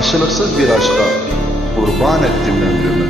Karşılıksız bir aşka kurban ettim ömrümü.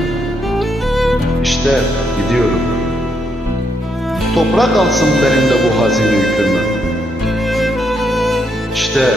İşte gidiyorum. Toprak alsın benim de bu hazin yükümü. İşte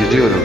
gidiyorum.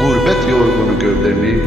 Gurbet yorgunu gövdemi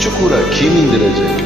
çukura kim indirecek?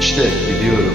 İşte gidiyorum.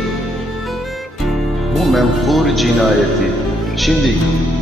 Bu menfur cinayeti şimdi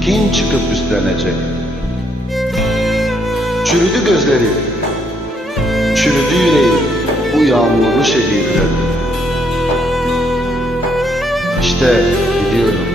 kim çıkıp üstlenecek? Çürüdü gözleri, çürüdü yüreği bu yağmurlu şehirde. İşte gidiyorum.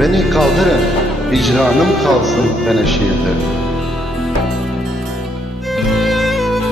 Beni kaldırın, vicdanım kalsın Teneşehir'de.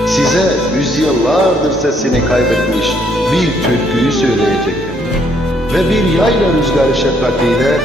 Size yüzyıllardır sesini kaybetmiş bir türküyü söyleyecektim. Ve bir yayla rüzgarı şefkatiyle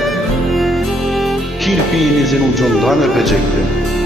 kirpiğinizin ucundan öpecektim.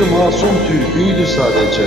Bir masum türküydü sadece,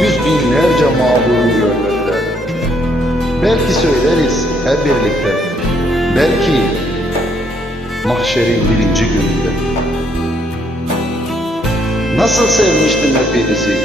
yüz binlerce mağdurun gönlünde. Belki söyleriz hep birlikte, belki mahşerin birinci gününde. Nasıl sevmiştim hepinizi,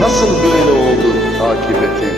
nasıl böyle oldu akıbeti,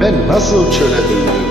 ben nasıl çöle döndüm.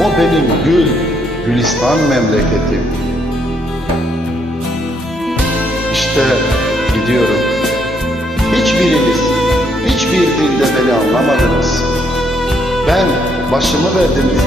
O benim gül, gülistan memleketim. İşte gidiyorum. Hiçbiriniz, hiçbir dilde beni anlamadınız. Ben başımı verdiniz.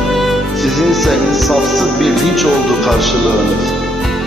Sizinse insafsız bir linç oldu karşılığınız.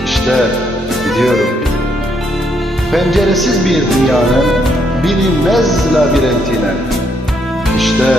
İşte gidiyorum. Penceresiz bir dünyanın bilinmez labirentine. İşte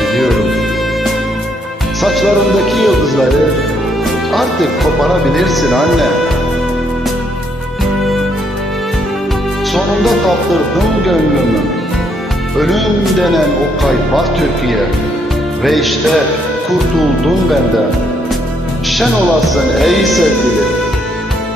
gidiyorum. Saçlarındaki yıldızları artık koparabilirsin anne. Sonunda kaptırdım gönlümü. Ölüm denen o kaypak Türkiye. Ve işte kurtuldum benden. Şen olasın ey sevgili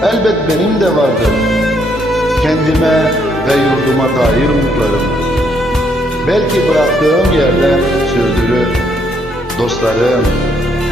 Elbet benim de vardır. Kendime ve yurduma dair umutlarım. Belki bıraktığım yerden sürdürür Dostlarım,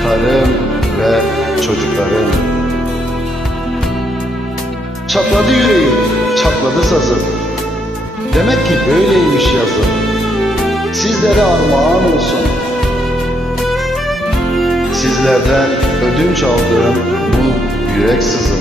karım ve çocuklarım Çatladı yüreğim, çatladı sazım. Demek ki böyleymiş yazım. Sizlere armağan olsun. Sizlerden ödünç aldığım bu yürek sızım.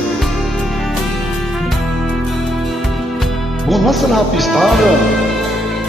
Bu nasıl hapis Tanrım?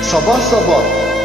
Sabah sabah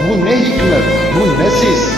bu ne hikmet, bu ne siz?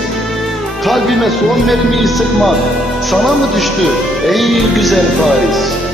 Kalbime son mermiyi sıkmak sana mı düştü ey güzel Paris?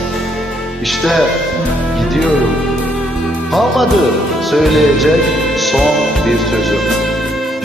İşte gidiyorum. Kalmadı söyleyecek son bir sözüm.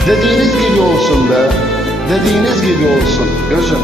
Dediğiniz gibi olsun be, dediğiniz gibi olsun gözüm.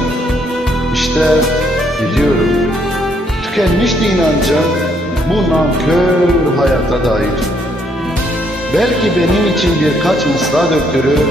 İşte gidiyorum. Tükenmişti inancım bu nankör hayata dair. Belki benim için birkaç mısra döktürür,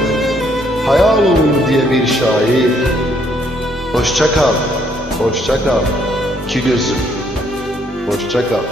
hayal olur diye bir şair. Hoşça kal, hoşça kal ki gözüm. Hoşça kal.